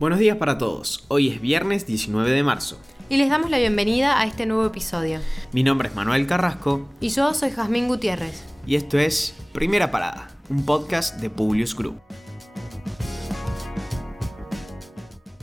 Buenos días para todos. Hoy es viernes 19 de marzo. Y les damos la bienvenida a este nuevo episodio. Mi nombre es Manuel Carrasco. Y yo soy Jazmín Gutiérrez. Y esto es Primera Parada, un podcast de Publius Group.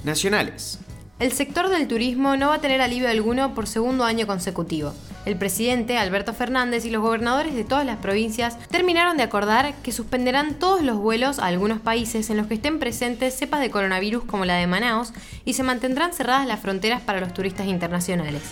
Nacionales. El sector del turismo no va a tener alivio alguno por segundo año consecutivo. El presidente, Alberto Fernández, y los gobernadores de todas las provincias terminaron de acordar que suspenderán todos los vuelos a algunos países en los que estén presentes cepas de coronavirus como la de Manaos y se mantendrán cerradas las fronteras para los turistas internacionales.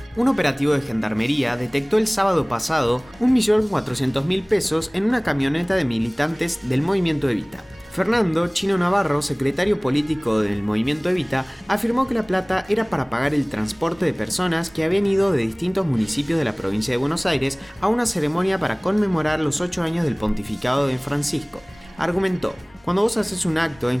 Un operativo de gendarmería detectó el sábado pasado 1.400.000 pesos en una camioneta de militantes del movimiento Evita. Fernando Chino Navarro, secretario político del movimiento Evita, afirmó que la plata era para pagar el transporte de personas que habían ido de distintos municipios de la provincia de Buenos Aires a una ceremonia para conmemorar los ocho años del pontificado de Francisco. Argumentó, cuando vos haces un acto en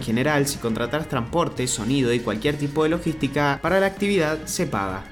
general, si contratas transporte, sonido y cualquier tipo de logística para la actividad, se paga.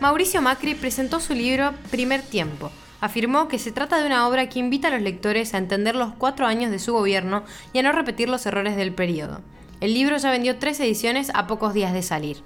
Mauricio Macri presentó su libro Primer Tiempo, afirmó que se trata de una obra que invita a los lectores a entender los cuatro años de su gobierno y a no repetir los errores del periodo. El libro ya vendió tres ediciones a pocos días de salir.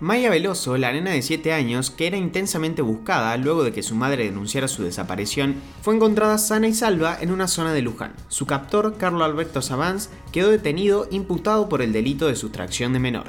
Maya Veloso, la nena de 7 años, que era intensamente buscada luego de que su madre denunciara su desaparición, fue encontrada sana y salva en una zona de Luján. Su captor, Carlos Alberto Savans, quedó detenido imputado por el delito de sustracción de menor.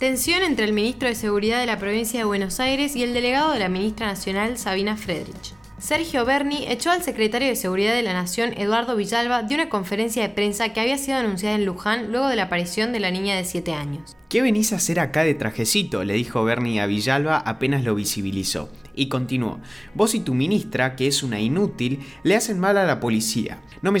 Tensión entre el ministro de Seguridad de la provincia de Buenos Aires y el delegado de la ministra nacional Sabina Friedrich. Sergio Berni echó al secretario de Seguridad de la Nación, Eduardo Villalba, de una conferencia de prensa que había sido anunciada en Luján luego de la aparición de la niña de 7 años. ¿Qué venís a hacer acá de trajecito? le dijo Berni a Villalba apenas lo visibilizó. Y continuó, vos y tu ministra, que es una inútil, le hacen mal a la policía. ¿No me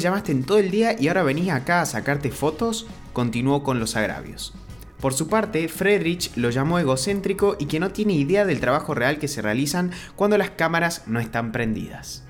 llamaste en todo el día y ahora venís acá a sacarte fotos? Continuó con los agravios. Por su parte, Friedrich lo llamó egocéntrico y que no tiene idea del trabajo real que se realizan cuando las cámaras no están prendidas.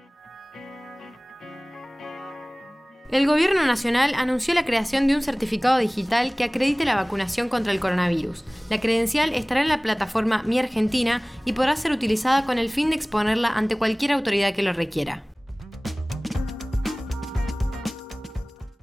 El Gobierno Nacional anunció la creación de un certificado digital que acredite la vacunación contra el coronavirus. La credencial estará en la plataforma Mi Argentina y podrá ser utilizada con el fin de exponerla ante cualquier autoridad que lo requiera.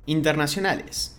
Internacionales.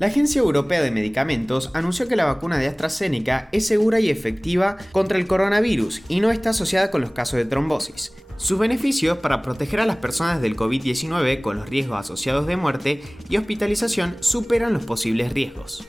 La Agencia Europea de Medicamentos anunció que la vacuna de AstraZeneca es segura y efectiva contra el coronavirus y no está asociada con los casos de trombosis. Sus beneficios para proteger a las personas del COVID-19 con los riesgos asociados de muerte y hospitalización superan los posibles riesgos.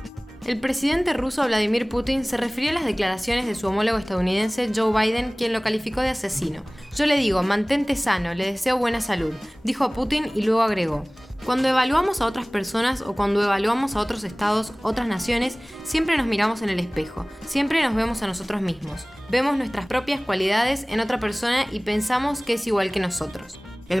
El presidente ruso Vladimir Putin se refirió a las declaraciones de su homólogo estadounidense Joe Biden, quien lo calificó de asesino. Yo le digo, mantente sano, le deseo buena salud, dijo Putin y luego agregó, cuando evaluamos a otras personas o cuando evaluamos a otros estados, otras naciones, siempre nos miramos en el espejo, siempre nos vemos a nosotros mismos. Vemos nuestras propias cualidades en otra persona y pensamos que es igual que nosotros. El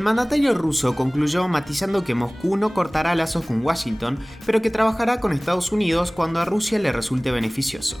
mandatario ruso concluyó matizando que Moscú no cortará lazos con Washington, pero que trabajará con Estados Unidos cuando a Rusia le resulte beneficioso.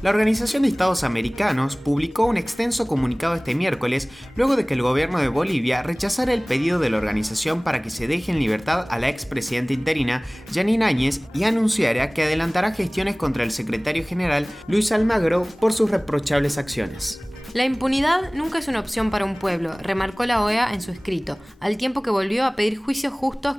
La Organización de Estados Americanos publicó un extenso comunicado este miércoles luego de que el gobierno de Bolivia rechazara el pedido de la organización para que se deje en libertad a la expresidenta interina Janine Áñez y anunciara que adelantará gestiones contra el secretario general Luis Almagro por sus reprochables acciones. La impunidad nunca es una opción para un pueblo, remarcó la OEA en su escrito, al tiempo que volvió a pedir juicios justos,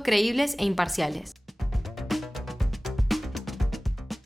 creíbles e imparciales.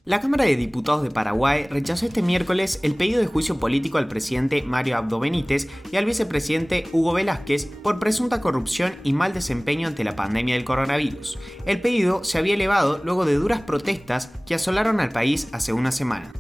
La Cámara de Diputados de Paraguay rechazó este miércoles el pedido de juicio político al presidente Mario Abdo Benítez y al vicepresidente Hugo Velázquez por presunta corrupción y mal desempeño ante la pandemia del coronavirus. El pedido se había elevado luego de duras protestas que asolaron al país hace una semana.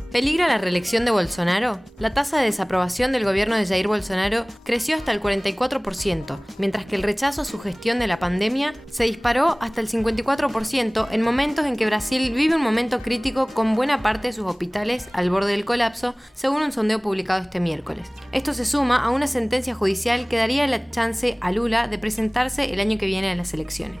¿Peligra la reelección de Bolsonaro? La tasa de desaprobación del gobierno de Jair Bolsonaro creció hasta el 44%, mientras que el rechazo a su gestión de la pandemia se disparó hasta el 54% en momentos en que Brasil vive un momento crítico con buena parte de sus hospitales al borde del colapso, según un sondeo publicado este miércoles. Esto se suma a una sentencia judicial que daría la chance a Lula de presentarse el año que viene a las elecciones.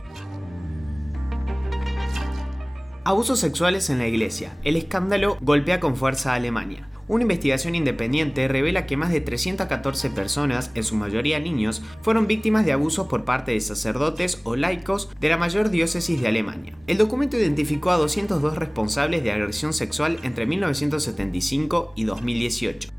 Abusos sexuales en la iglesia. El escándalo golpea con fuerza a Alemania. Una investigación independiente revela que más de 314 personas, en su mayoría niños, fueron víctimas de abusos por parte de sacerdotes o laicos de la mayor diócesis de Alemania. El documento identificó a 202 responsables de agresión sexual entre 1975 y 2018.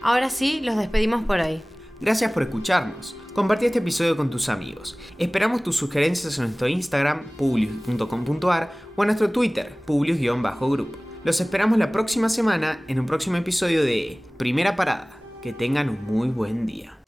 Ahora sí, los despedimos por hoy. Gracias por escucharnos. Compartí este episodio con tus amigos. Esperamos tus sugerencias en nuestro Instagram, publius.com.ar o en nuestro Twitter, publius-group. Los esperamos la próxima semana en un próximo episodio de Primera Parada. Que tengan un muy buen día.